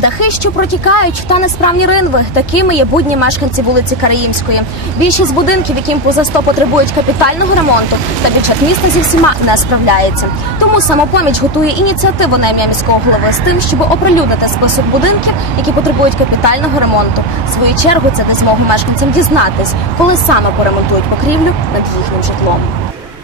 Дахи, що протікають, та несправні ринви. Такими є будні мешканці вулиці Караїмської. Більшість будинків, яким поза 100 потребують капітального ремонту, та бюджет міста зі всіма не справляється. Тому самопоміч готує ініціативу на ім'я міського голови з тим, щоб оприлюднити список будинків, які потребують капітального ремонту. В свою чергу це дасть змогу мешканцям дізнатись, коли саме поремонтують покрівлю над їхнім житлом.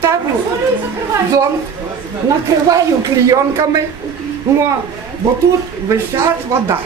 ставлю зонт, накриваю клійонками, бо тут висять вода.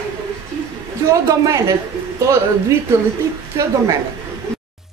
Все до мене, то звідти летить, все до мене.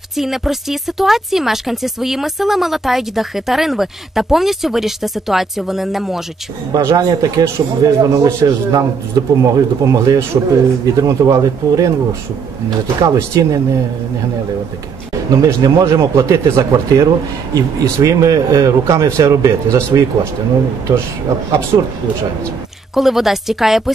В цій непростій ситуації мешканці своїми силами латають дахи та ринви, та повністю вирішити ситуацію вони не можуть. Бажання таке, щоб ви звернулися нам з допомогою, допомогли, щоб е, відремонтували ту ринву, щоб не затікало, стіни не, не гнили. Отаке. Ну ми ж не можемо платити за квартиру і, і своїми е, руками все робити за свої кошти. Ну то ж аб- абсурд виходить. Коли вода стікає по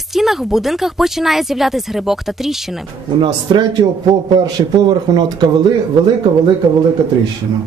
стінах, в будинках починає з'являтись грибок та тріщини. У нас з третього по перший поверх вона така велика, велика, велика тріщина.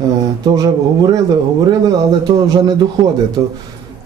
Е, То вже говорили, говорили, але то вже не доходить. То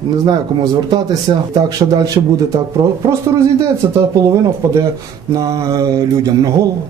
не знаю, кому звертатися. Так що далі буде так. Про- Просто розійдеться, та половина впаде на е, людям на голову.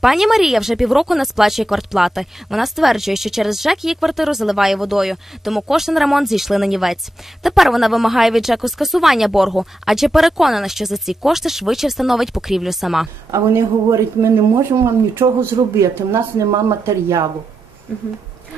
Пані Марія вже півроку не сплачує квартплати. Вона стверджує, що через ЖЕК її квартиру заливає водою, тому кошти на ремонт зійшли на нівець. Тепер вона вимагає від ЖЕКу скасування боргу, адже переконана, що за ці кошти швидше встановить покрівлю сама. А вони говорять, ми не можемо вам нічого зробити, в нас нема матеріалу.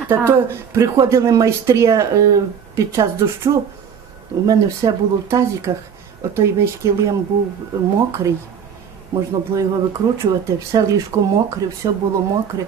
Та то приходили майстри е, під час дощу, у мене все було в тазіках, отой весь килим був мокрий, можна було його викручувати, все ліжко мокре, все було мокре.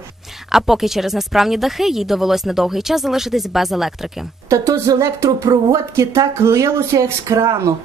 А поки через несправні дахи їй довелось на довгий час залишитись без електрики. Та то з електропроводки так лилося, як з крану.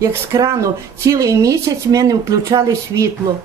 Як з крану. Цілий місяць ми не включали світло.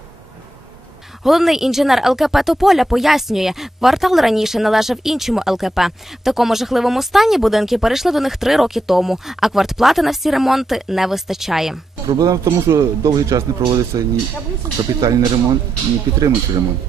Головний інженер ЛКП Тополя пояснює, квартал раніше належав іншому ЛКП. В такому жахливому стані будинки перейшли до них три роки тому, а квартплати на всі ремонти не вистачає. Проблема в тому, що довгий час не проводиться ні капітальний ремонт, ні підтримуючий ремонт.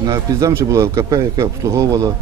На підзамчі було ЛКП, яке обслуговувало.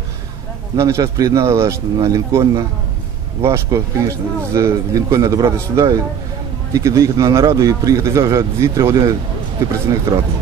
В даний час приєднали на Лінкольна. Важко, звісно, з Лінкольна добратися сюди. Тільки доїхати на нараду і приїхати вже 2-3 години ти працівник втратив.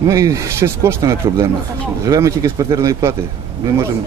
Ну і ще з коштами проблема. Живемо тільки з квартирної плати. Ми можемо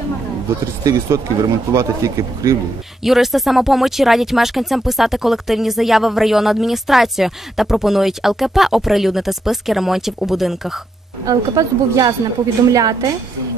до 30% ремонтувати тільки покрівлю. Юристи самопомочі радять мешканцям писати колективні заяви в районну адміністрацію та пропонують ЛКП оприлюднити списки ремонтів у будинках. ЛКП зобов'язана повідомляти,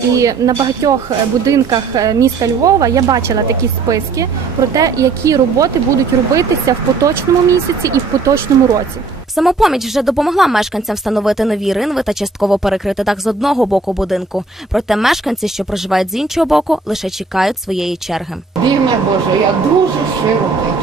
і на багатьох будинках е, міста Львова я бачила такі списки про те, які роботи будуть робитися в поточному місяці і в поточному році. Самопоміч вже допомогла мешканцям встановити нові ринви та частково перекрити дах з одного боку будинку. Проте мешканці, що проживають з іншого боку, лише чекають своєї черги. Бігме Боже, я дуже широко.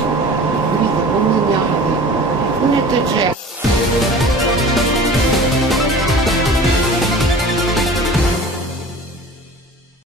поміняли. Не тече.